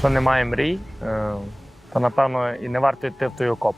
Якщо немає мрій, е, то напевно і не варто йти в той окоп.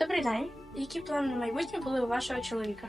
Добрий день. Які плани на майбутнє були у вашого чоловіка?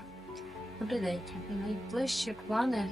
Добрий день. Найближчі плани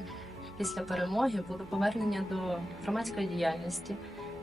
після перемоги було повернення до громадської діяльності,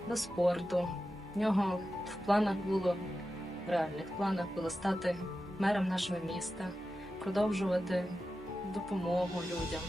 до спорту. В нього в планах було в реальних планах було стати мером нашого міста, продовжувати допомогу людям,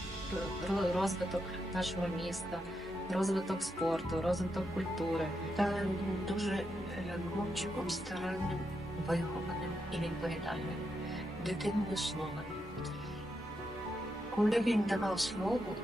розвиток нашого міста, розвиток спорту, розвиток культури. та дуже е, хлопчиком старанним, вихованим і відповідальним, дитиною слова. Коли він давав слово,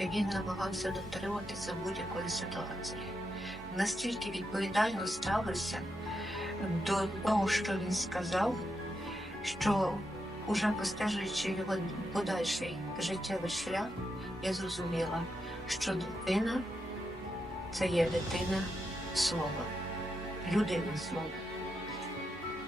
він намагався дотримуватися будь-якої ситуації. Настільки відповідально ставився до того, що він сказав, що уже постежуючи його подальший життєвий шлях, я зрозуміла, що дитина це є дитина слова, людина слова.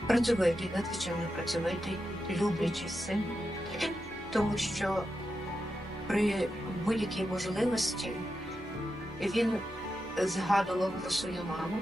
Працьовитий, надзвичайно працьовитий, люблячий син, тому що при будь-якій можливості він згадував про свою маму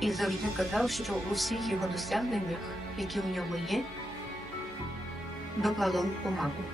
і завжди казав, що у всіх його досягненнях, які в нього є, докладав у маму.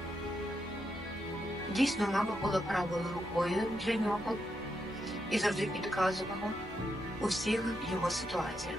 Дійсно, мама була правою рукою для нього і завжди підказувала у всіх його ситуаціях.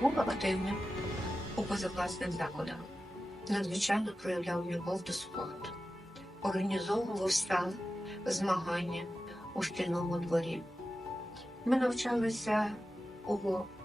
Був активним у позакласних заходах, надзвичайно проявляв любов до спорту, організовував стан змагання у шкільному дворі. Ми навчалися у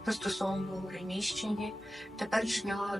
пристосованому приміщенні теперішнього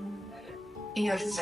ІРЦ.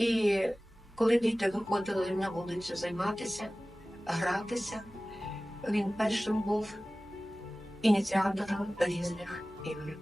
І коли діти виходили на вулицю займатися, гратися, він першим був ініціатором різних ігор.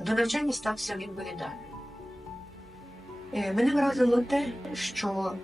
До навчання стався відповідальним. Е, Мене вразило те, що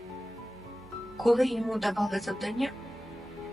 коли йому давали завдання,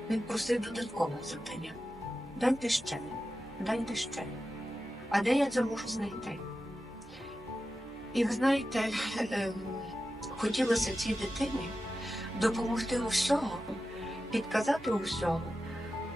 він просив додаткове завдання. Дайте ще, дайте ще. А де я це можу знайти? І ви знаєте, ем, хотілося цій дитині допомогти у всьому, підказати у всьому,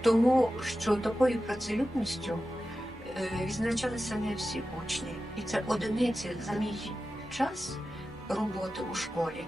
тому що такою працелюбністю е, відзначалися не всі учні. І це одиниці за мій час роботи у школі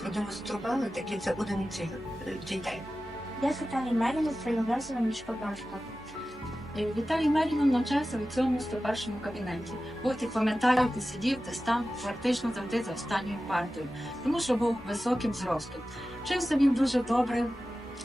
продемонстрували такі це одиниці е, дітей. Я з Віталієм Меріном тренувався на міжподорожку. Е, Віталій Мерінов навчався у цьому 101 кабінеті. От як пам'ятаю, ти сидів десь там практично завжди за останньою партою, тому що був високим зростом. Вчився він дуже добре,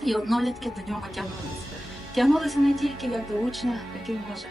і однолітки до нього тягнулися. Тягнулися не тільки як до учня, який може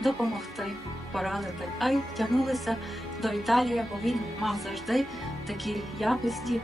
допомогти, порадити, а й тягнулися до Віталія, бо він мав завжди такі якості,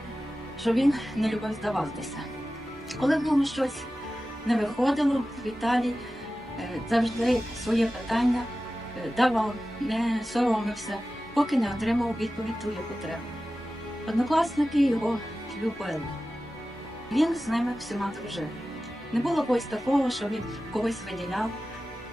що він не любив здаватися. Коли в ньому щось не виходило, Віталій е, завжди своє питання е, давав, не соромився, поки не отримав відповідь ту, яку треба. Однокласники його любили. Він з ними всіма дружив. Не було когось такого, що він когось виділяв,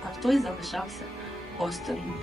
а хтось залишався осторонь.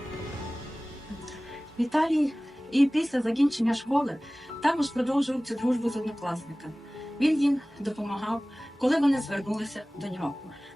Віталій і після закінчення школи також продовжував цю дружбу з однокласниками. Він їм допомагав, коли вони звернулися до нього.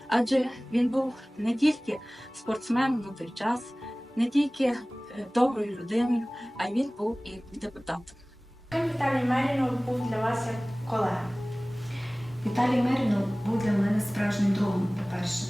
Адже він був не тільки спортсменом на той час, не тільки е, доброю людиною, а й він був і депутатом. Ким Віталій Мерінов був для вас як колега? Віталій Мерінов був для мене справжнім другом, по-перше,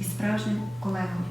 і справжнім колегою.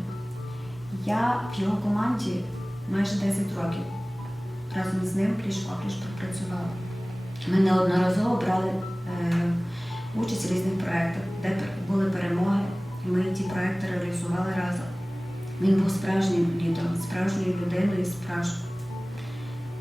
Я в його команді майже 10 років. Разом з ним пліч-опліч пропрацювала. Ми неодноразово брали е, участь в різних проєктах, де були перемоги, і ми ті проєкти реалізували разом. Він був справжнім лідером, справжньою людиною, справжнім,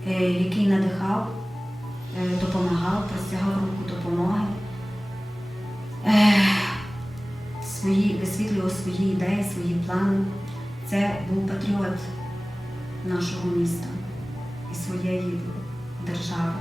е, який надихав, е, допомагав, простягав руку допомоги свої, висвітлював свої ідеї, свої плани. Це був патріот нашого міста своєї держави.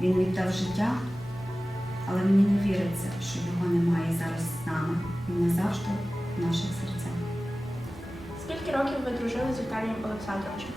Він віддав життя, але мені не віриться, що його немає зараз з нами. Він назавжди в наших серцях. Скільки років ви дружили з Віталієм Олександровичем?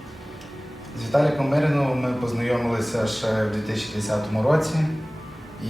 З Віталіком Мириновим ми познайомилися ще в 2010 році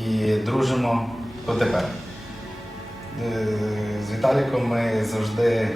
і дружимо дотепер. Е, З Віталіком ми завжди е,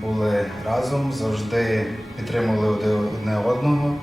були разом, завжди підтримували одне одного.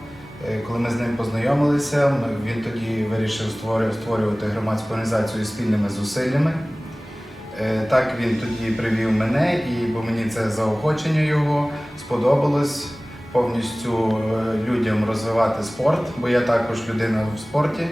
Е, Коли ми з ним познайомилися, він тоді вирішив створювати громадську організацію спільними зусиллями. Е, Так він тоді привів мене, і бо мені це заохочення його сподобалось повністю е, людям розвивати спорт, бо я також людина в спорті.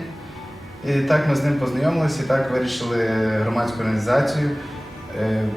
І так ми з ним познайомилися і так вирішили громадську організацію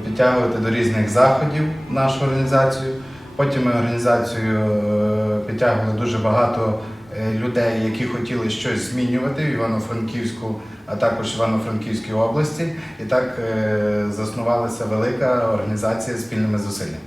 підтягувати до різних заходів нашу організацію. Потім ми організацію е, підтягували дуже багато е, людей, які хотіли щось змінювати в Івано-Франківську, а також в Івано-Франківській області. І так е, заснувалася велика організація спільними зусиллями.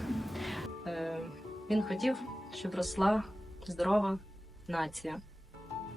Він хотів, щоб росла здорова нація.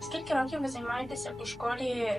Скільки років ви займаєтеся у школі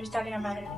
Віталія Мерина?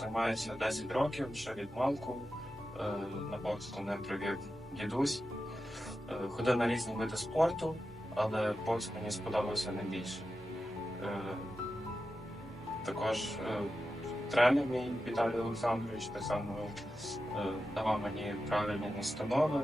Займаюся 10 років, ще від малку. На бокс мене привів дідусь. Е, Ходив на різні види спорту, але бокс мені сподобався найбільше. Е, Також е, тренер мій Віталій Олександрович так само давав мені правильні настанови.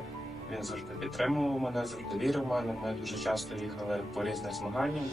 Він завжди підтримував мене, завжди вірив в мене. Ми дуже часто їхали по різних змаганнях.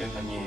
Він мені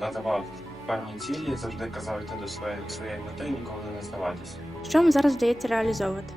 надавав певні цілі, завжди казав йти до своєї, своєї мети, ніколи не здаватися. Що вам зараз вдається реалізовувати?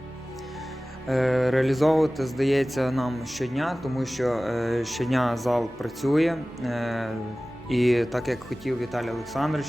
Е, Реалізовувати здається нам щодня, тому що е, щодня зал працює. е, І так як хотів Віталій Олександрович,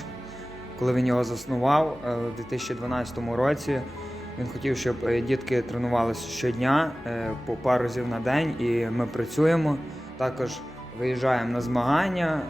коли він його заснував у 2012 році, він хотів, щоб дітки тренувалися щодня по пару разів на день, і ми працюємо. Також виїжджаємо на змагання,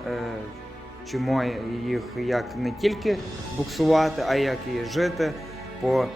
вчимо їх як не тільки буксувати, а як і жити по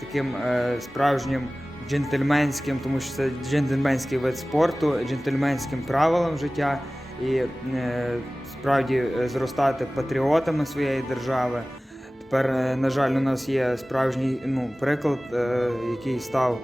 таким справжнім джентльменським, тому що це джентльменський вид спорту, джентльменським правилам життя і е, справді е, зростати патріотами своєї держави. Тепер, е, на жаль, у нас є справжній ну, приклад, який став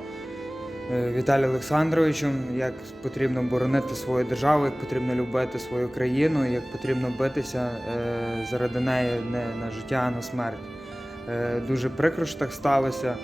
Віталій Олександровичем, як потрібно боронити свою державу, як потрібно любити свою країну, як потрібно битися заради неї не на життя, а на смерть. Дуже прикро, що так сталося.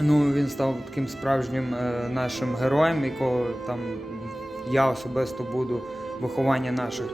Ну, він став таким справжнім е, нашим героєм, якого там я особисто буду виховання наших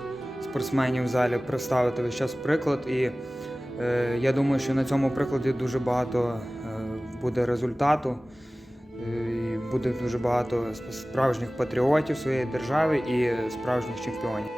спортсменів в залі представити весь час приклад. І е, я думаю, що на цьому прикладі дуже багато е, буде результату. Е, і буде дуже багато справжніх патріотів своєї держави і справжніх чемпіонів.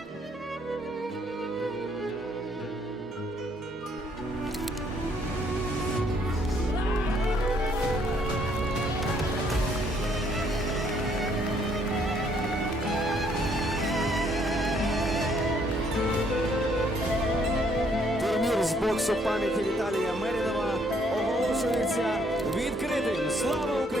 Боксу пам'яті Віталія Мерінова оголошується відкритим. Слава Україні!